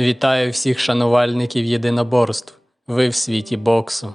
Вітаю всіх шанувальників єдиноборств. Ви в світі боксу.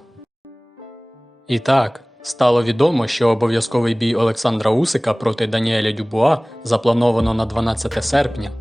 І так, стало відомо, що обов'язковий бій Олександра Усика проти Даніеля Дюбуа заплановано на 12 серпня.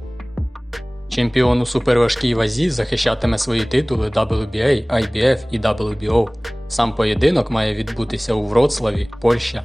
Чемпіон у суперважкій вазі захищатиме свої титули WBA, IBF і WBO. Сам поєдинок має відбутися у Вроцлаві, Польща.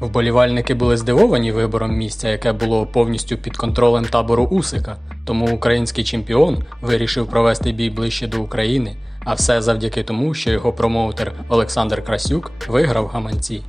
Вболівальники були здивовані вибором місця, яке було повністю під контролем табору Усика, тому український чемпіон вирішив провести бій ближче до України, а все завдяки тому, що його промоутер Олександр Красюк виграв гаманці.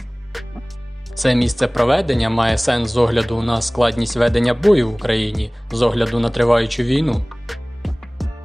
Це місце проведення має сенс з огляду на складність ведення бою в Україні, з огляду на триваючу війну.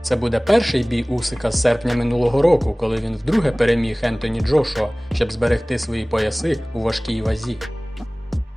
Це буде перший бій Усика з серпня минулого року, коли він вдруге переміг Ентоні Джошуа, щоб зберегти свої пояси у важкій вазі.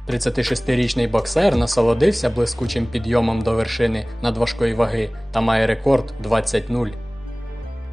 36-річний боксер насолодився блискучим підйомом до вершини надважкої ваги та має рекорд 20-0.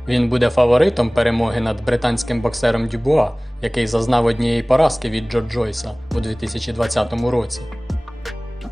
Він буде фаворитом перемоги над британським боксером Дюбуа, який зазнав однієї поразки від Джо Джойса у 2020 році.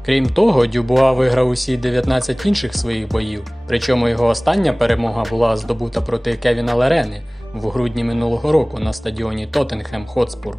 Крім того, Дюбуа виграв усі 19 інших своїх боїв, причому його остання перемога була здобута проти Кевіна Лерени в грудні минулого року на стадіоні Тоттенхем Хотспур.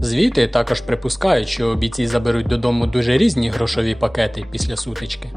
Звіти також припускають, що бійці заберуть додому дуже різні грошові пакети після сутички.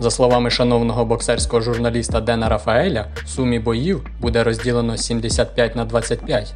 За словами шановного боксерського журналіста Дена Рафаеля, в сумі боїв буде розділено 75 на 25.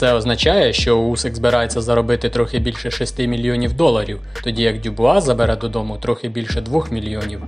Це означає, що Усик збирається заробити трохи більше 6 мільйонів доларів, тоді як Дюбуа забере додому трохи більше 2 мільйонів.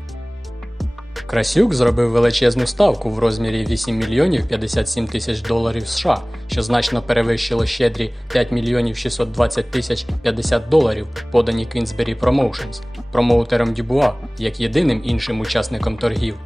Красюк зробив величезну ставку в розмірі 8 мільйонів 57 тисяч доларів США, що значно перевищило щедрі 5 мільйонів 620 тисяч 50 доларів, подані Queensberry Promotions, промоутером Дюбуа, як єдиним іншим учасником торгів.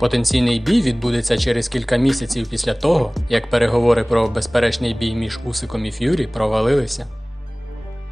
Потенційний бій відбудеться через кілька місяців після того, як переговори про безперечний бій між Усиком і Ф'юрі провалилися.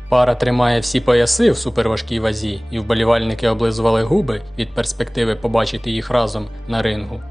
Пара тримає всі пояси в суперважкій вазі, і вболівальники облизували губи від перспективи побачити їх разом на рингу.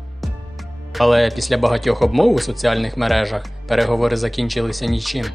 Але після багатьох обмов у соціальних мережах переговори закінчилися нічим.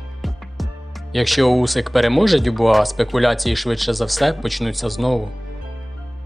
Якщо Усик переможе Дюбуа, спекуляції швидше за все почнуться знову.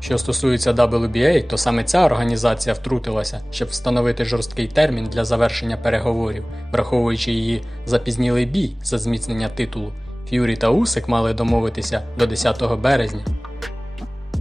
Що стосується WBA, то саме ця організація втрутилася, щоб встановити жорсткий термін для завершення переговорів, враховуючи її запізнілий бій за зміцнення титулу. Ф'юрі та Усик мали домовитися до 10 березня.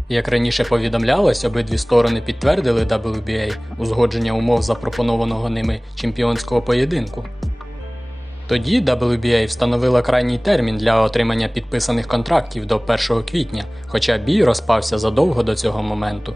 Як раніше повідомлялось, обидві сторони підтвердили WBA узгодження умов запропонованого ними чемпіонського поєдинку. Тоді WBA встановила крайній термін для отримання підписаних контрактів до 1 квітня, хоча бій розпався задовго до цього моменту.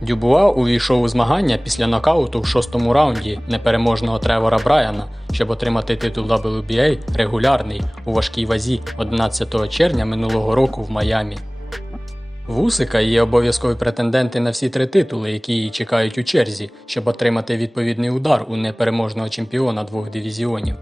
Дюбуа увійшов у змагання після нокауту в шостому раунді непереможного Тревора Брайана, щоб отримати титул WBA регулярний у важкій вазі 11 червня минулого року в Майамі. В Усика є обов'язкові претенденти на всі три титули, які її чекають у черзі, щоб отримати відповідний удар у непереможного чемпіона двох дивізіонів.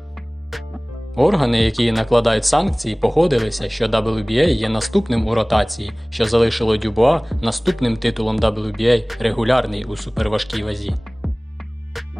Органи, які накладають санкції, погодилися, що WBA є наступним у ротації, що залишило Дюбуа наступним титулом WBA регулярний у суперважкій вазі.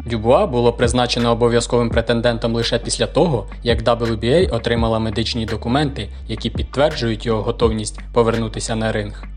Дюбуа було призначено обов'язковим претендентом лише після того, як WBA отримала медичні документи, які підтверджують його готовність повернутися на ринг.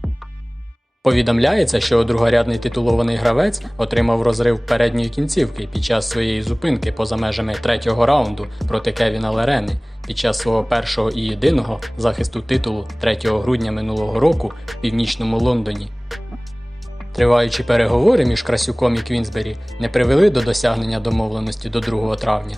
Повідомляється, що другорядний титулований гравець отримав розрив передньої кінцівки під час своєї зупинки поза межами третього раунду проти Кевіна Лерени під час свого першого і єдиного захисту титулу 3 грудня минулого року в північному Лондоні. Триваючі переговори між Красюком і Квінсбері не привели до досягнення домовленості до 2 травня.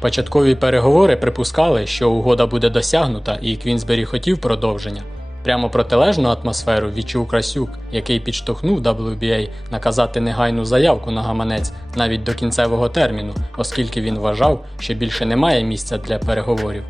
Початкові переговори припускали, що угода буде досягнута, і Квінсбері хотів продовження. Прямо протилежну атмосферу відчув Красюк, який підштовхнув WBA наказати негайну заявку на гаманець навіть до кінцевого терміну, оскільки він вважав, що більше немає місця для переговорів.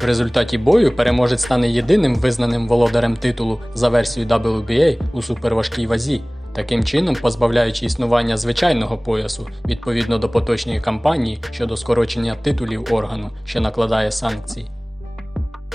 В результаті бою переможець стане єдиним визнаним володарем титулу за версією WBA у суперважкій вазі, таким чином позбавляючи існування звичайного поясу відповідно до поточної кампанії щодо скорочення титулів органу, що накладає санкції.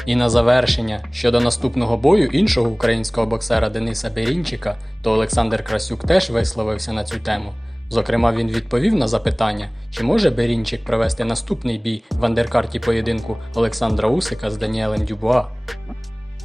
І на завершення щодо наступного бою іншого українського боксера Дениса Берінчика, то Олександр Красюк теж висловився на цю тему. Зокрема, він відповів на запитання, чи може Берінчик провести наступний бій в андеркарті поєдинку Олександра Усика з Даніелем Дюбуа.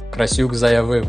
Красюк заявив: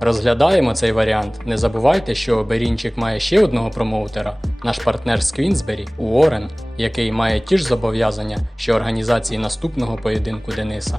Розглядаємо цей варіант. Не забувайте, що Берінчик має ще одного промоутера, наш партнер з Квінсбері Уоррен, який має ті ж зобов'язання, що організації наступного поєдинку Дениса.